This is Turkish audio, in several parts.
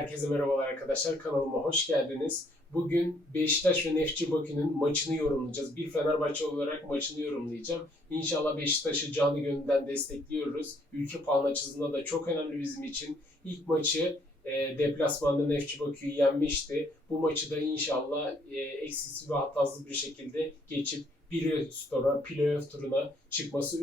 Herkese merhabalar arkadaşlar. Kanalıma hoş geldiniz. Bugün Beşiktaş ve Nefçi Bakü'nün maçını yorumlayacağız. Bir Fenerbahçe olarak maçını yorumlayacağım. İnşallah Beşiktaş'ı canı gönülden destekliyoruz. Ülke puan açısından da çok önemli bizim için. İlk maçı e, deplasmanda Nefçi Bakü'yü yenmişti. Bu maçı da inşallah e, eksiksiz ve hatasız bir şekilde geçip bir tura, playoff turuna çıkması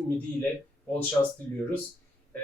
ümidiyle bol şans diliyoruz. E,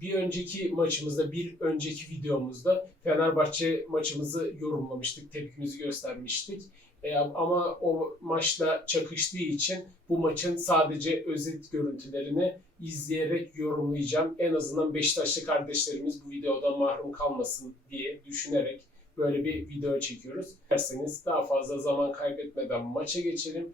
bir önceki maçımızda, bir önceki videomuzda Fenerbahçe maçımızı yorumlamıştık, tepkimizi göstermiştik. E, ama o maçla çakıştığı için bu maçın sadece özet görüntülerini izleyerek yorumlayacağım. En azından Beşiktaşlı kardeşlerimiz bu videodan mahrum kalmasın diye düşünerek böyle bir video çekiyoruz. Derseniz daha fazla zaman kaybetmeden maça geçelim.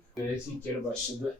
Evet ilk yarı başladı.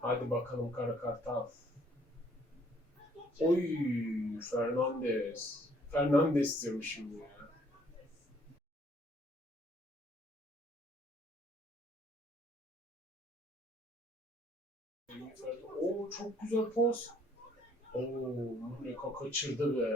Hadi bakalım Kara Kartal. Oy Fernandez. Fernandez diyormuşum ya. Oo çok güzel pas. Oo Muleka kaçırdı be.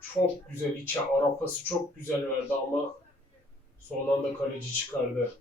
Çok güzel içe ara pası çok güzel verdi ama son anda kaleci çıkardı.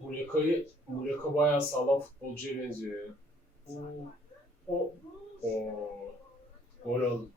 Muleka'yı Muleka bayağı sağlam futbolcuya benziyor ya. O o gol oldu.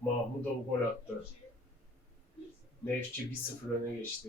Mahmudov gol attı. Nefçi 1-0 öne geçti.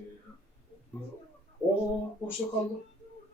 Oo boşta kaldı.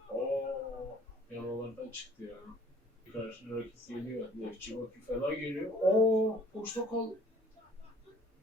Oo yanlardan çıktı ya. Karşı rakip geliyor. Nefçi bakıyor fena geliyor. Oo boşta kaldı.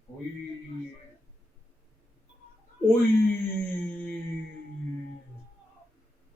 Oy. Oy.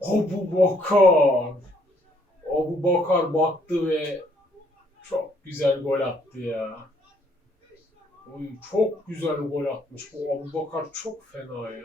Abu Bakar. Abu Bakar baktı ve çok güzel gol attı ya. Oy, çok güzel gol atmış. Bu Abu Bakar çok fena ya.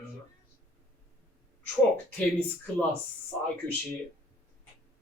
Çok temiz, klas, sağ köşeyi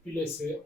bilesi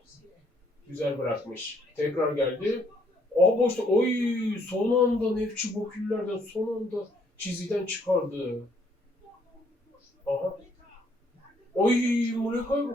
güzel bırakmış. Tekrar geldi. Aa boşta. Oy son anda Nefçi Baküllerden son anda çizgiden çıkardı. Aha. Oy Mulekay.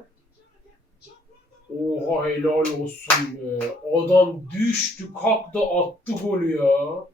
Oha helal olsun be. Adam düştü kalktı attı golü ya.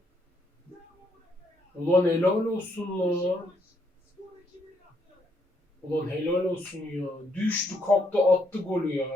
Ulan helal olsun lan. Ulan helal olsun ya. Düştü kalktı attı golü ya.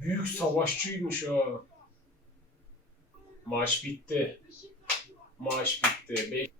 Büyük savaşçıymış ha. Maç bitti. Maç bitti.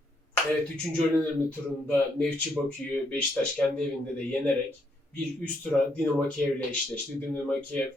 Evet 3. önemli turunda Nefçi Bakü'yü Beşiktaş kendi evinde de yenerek bir üst tura Dinamo Kiev'le eşleşti. Dinamo Kiev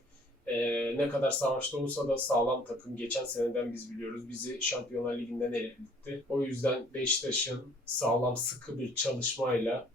e, ne kadar savaşta olsa da sağlam takım. Geçen seneden biz biliyoruz. Bizi Şampiyonlar Ligi'nden eletti. O yüzden Beşiktaş'ın sağlam sıkı bir çalışmayla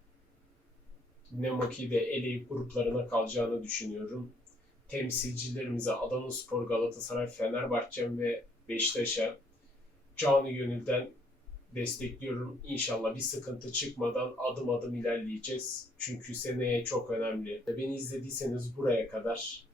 Dinamo Kiev'de eleyip gruplarına kalacağını düşünüyorum. Temsilcilerimize Adanaspor, Galatasaray, Fenerbahçe ve Beşiktaş'a canı gönülden destekliyorum. İnşallah bir sıkıntı çıkmadan adım adım ilerleyeceğiz. Çünkü seneye çok önemli. Beni izlediyseniz buraya kadar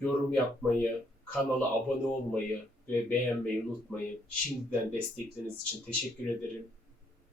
yorum yapmayı, kanala abone olmayı ve beğenmeyi unutmayın. Şimdiden destekleriniz için teşekkür ederim.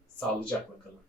Sağlıcakla kalın.